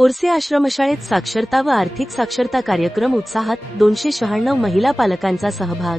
ओरसे आश्रमशाळेत साक्षरता व आर्थिक साक्षरता कार्यक्रम उत्साहात दोनशे शहाण्णव महिला पालकांचा सहभाग.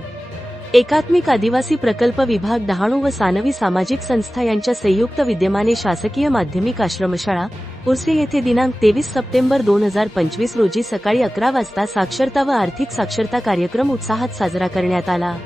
एकात्मिक आदिवासी प्रकल्प विभाग डहाणू व सानवी सामाजिक संस्था यांच्या संयुक्त विद्यमाने शासकीय माध्यमिक आश्रमशाळा उर्से येथे दिनांक तेवीस सप्टेंबर दोन हजार पंचवीस रोजी सकाळी अकरा वाजता साक्षरता व आर्थिक साक्षरता कार्यक्रम उत्साहात साजरा करण्यात आला.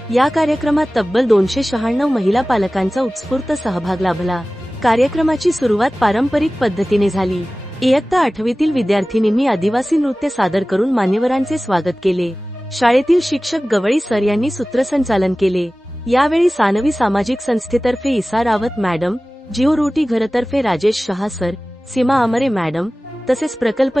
या कार्यक्रमात तब्बल दोनशे शहाण्णव महिला पालकांचा उत्स्फूर्त सहभाग लाभला. कार्यक्रमाची सुरुवात पारंपरिक पद्धतीने झाली. इयत्ता आठवीतील विद्यार्थिनींनी आदिवासी नृत्य सादर करून मान्यवरांचे स्वागत केले. शाळेतील शिक्षक गवळी सर यांनी सूत्रसंचालन केले. यावेळी सानवी सामाजिक संस्थेतर्फे इसा रावत मॅडम जिओ रोटी घरतर्फे राजेश शहा सर सीमा अमरे मॅडम तसेच प्रकल्प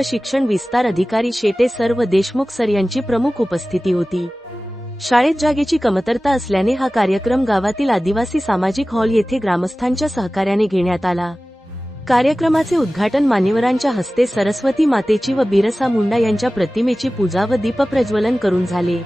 शिक्षण विस्तार अधिकारी शेटे सर व देशमुख सर यांची प्रमुख उपस्थिती होती. शाळेत जागेची कमतरता असल्याने हा कार्यक्रम गावातील आदिवासी सामाजिक हॉल येथे ग्रामस्थांच्या सहकार्याने घेण्यात आला. कार्यक्रमाचे उद्घाटन मान्यवरांच्या हस्ते सरस्वती मातेची व बिरसा मुंडा यांच्या प्रतिमेची पूजा व दीपप्रज्वलन करून झाले.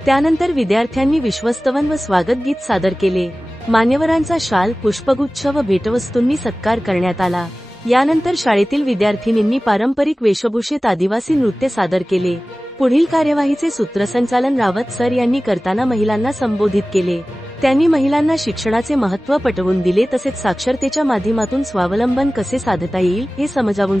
त्यानंतर विद्यार्थ्यांनी विश्वस्तवन व स्वागत गीत सादर केले. मान्यवरांचा शाल पुष्पगुच्छ व भेटवस्तूंनी सत्कार करण्यात आला. यानंतर शाळेतील विद्यार्थिनींनी पारंपरिक वेशभूषेत आदिवासी नृत्य सादर केले. पुढील कार्यवाहीचे सूत्रसंचालन रावत सर यांनी करताना महिलांना संबोधित केले. त्यांनी महिलांना शिक्षणाचे महत्त्व पटवून दिले तसेच साक्षरतेच्या माध्यमातून स्वावलंबन कसे साधता येईल हे समजावून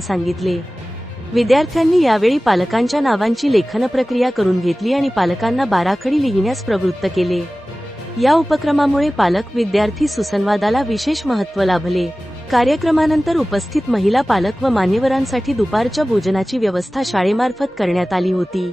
सांगितले. विद्यार्थ्यांनी यावेळी पालकांच्या नावांची लेखन प्रक्रिया करून घेतली आणि पालकांना बाराखडी लिहिण्यास प्रवृत्त केले. या उपक्रमामुळे पालक विद्यार्थी सुसंवादाला विशेष महत्त्व लाभले. कार्यक्रमानंतर उपस्थित महिला पालक व मान्यवरांसाठी दुपारच्या भोजनाची व्यवस्था शाळेमार्फत करण्यात आली होती.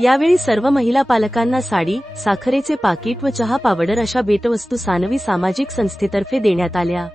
यावेळी सर्व महिला पालकांना साडी साखरेचे पाकिट व चहा पावडर अशा भेटवस्तू सानवी सामाजिक संस्थेतर्फे देण्यात आल्या.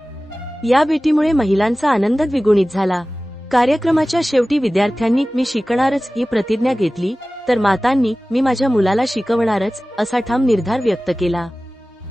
या भेटीमुळे महिलांचा आनंद द्विगुणित झाला. कार्यक्रमाच्या शेवटी विद्यार्थ्यांनी मी शिकणारच ही प्रतिज्ञा घेतली तर मातांनी मी माझ्या मुलाला शिकवणारच असा ठाम निर्धार व्यक्त केला.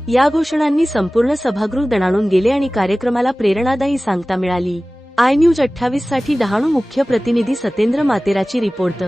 या घोषणांनी संपूर्ण सभागृह दणाणून गेले आणि कार्यक्रमाला प्रेरणादायी सांगता मिळाली. आय न्यूज अठ्ठावीससाठी डहाणू मुख्य प्रतिनिधी सतेंद्र मातेराची रिपोर्ट